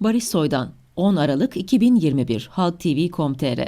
Barış Soydan 10 Aralık 2021 Halk TV.com.tr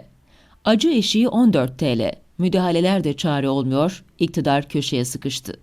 Acı eşiği 14 TL. Müdahaleler de çare olmuyor, iktidar köşeye sıkıştı.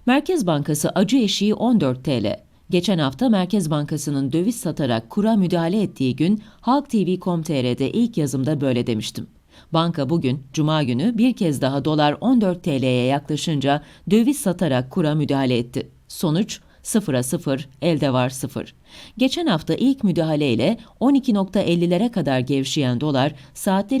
Merkez Bankası acı eşiği 14 TL. Geçen hafta Merkez Bankası'nın döviz satarak kura müdahale ettiği gün Halk TV.com.tr'de ilk yazımda böyle demiştim. Banka bugün, Cuma günü bir kez daha dolar 14 TL'ye yaklaşınca döviz satarak kura müdahale etti. Sonuç sıfıra sıfır, elde var sıfır. Geçen hafta ilk müdahaleyle 12.50'lere kadar gevşeyen dolar saatler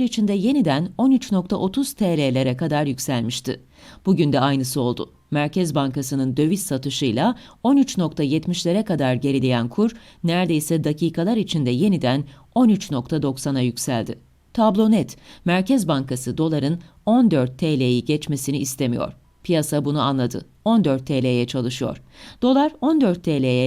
içinde yeniden 13.30 TL'lere kadar yükselmişti. Bugün de aynısı oldu. Merkez Bankası'nın döviz satışıyla 13.70'lere kadar gerileyen kur neredeyse dakikalar içinde yeniden 13.90'a yükseldi. Tablo net. Merkez Bankası doların 14 TL'yi geçmesini istemiyor. Piyasa bunu anladı. 14 TL'ye çalışıyor. Dolar 14 TL'ye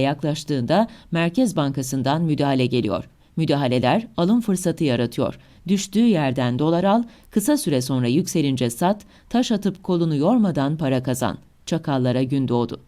yaklaştığında Merkez Bankası'ndan müdahale geliyor. Müdahaleler alım fırsatı yaratıyor. Düştüğü yerden dolar al, kısa süre sonra yükselince sat, taş atıp kolunu yormadan para kazan. Çakallara gün doğdu.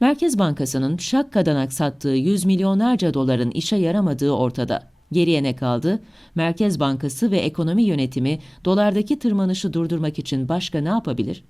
Merkez Bankası'nın şakkadanak sattığı yüz milyonlarca doların işe yaramadığı ortada. Geriye ne kaldı? Merkez Bankası ve ekonomi yönetimi dolardaki tırmanışı durdurmak için başka ne yapabilir?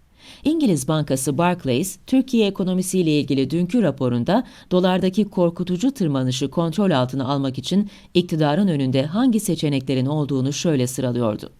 İngiliz Bankası Barclays, Türkiye ekonomisiyle ilgili dünkü raporunda dolardaki korkutucu tırmanışı kontrol altına almak için iktidarın önünde hangi seçeneklerin olduğunu şöyle sıralıyordu.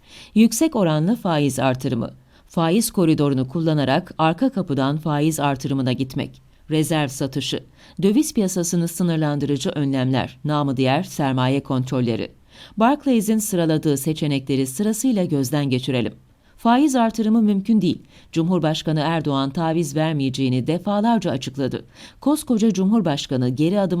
Yüksek oranlı faiz artırımı, faiz koridorunu kullanarak arka kapıdan faiz artırımına gitmek, rezerv satışı, döviz piyasasını sınırlandırıcı önlemler, namı diğer sermaye kontrolleri. Barclays'in sıraladığı seçenekleri sırasıyla gözden geçirelim. Faiz artırımı mümkün değil. Cumhurbaşkanı Erdoğan taviz vermeyeceğini defalarca açıkladı. Koskoca Cumhurbaşkanı geri adım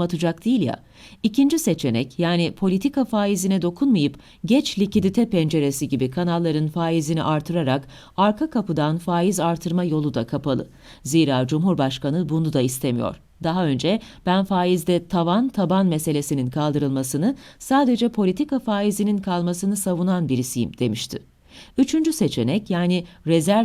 atacak değil ya. İkinci seçenek yani politika faizine dokunmayıp geç likidite penceresi gibi kanalların faizini artırarak arka kapıdan faiz artırma yolu da kapalı. Zira Cumhurbaşkanı bunu da istemiyor. Daha önce ben faizde tavan taban meselesinin kaldırılmasını sadece politika faizinin kalmasını savunan birisiyim demişti. Üçüncü seçenek yani rezerv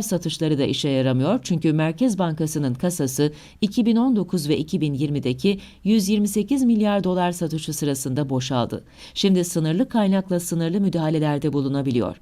satışları da işe yaramıyor çünkü Merkez Bankası'nın kasası 2019 ve 2020'deki 128 milyar dolar satışı sırasında boşaldı. Şimdi sınırlı kaynakla sınırlı müdahalelerde bulunabiliyor.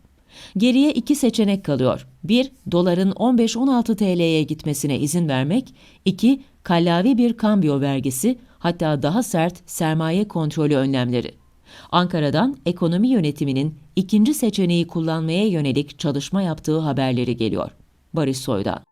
Geriye iki seçenek kalıyor. Bir, doların 15-16 TL'ye gitmesine izin vermek. İki, kallavi bir kambiyo vergisi, hatta daha sert sermaye kontrolü önlemleri. Ankara'dan ekonomi yönetiminin ikinci seçeneği kullanmaya yönelik çalışma yaptığı haberleri geliyor. Barış Soydan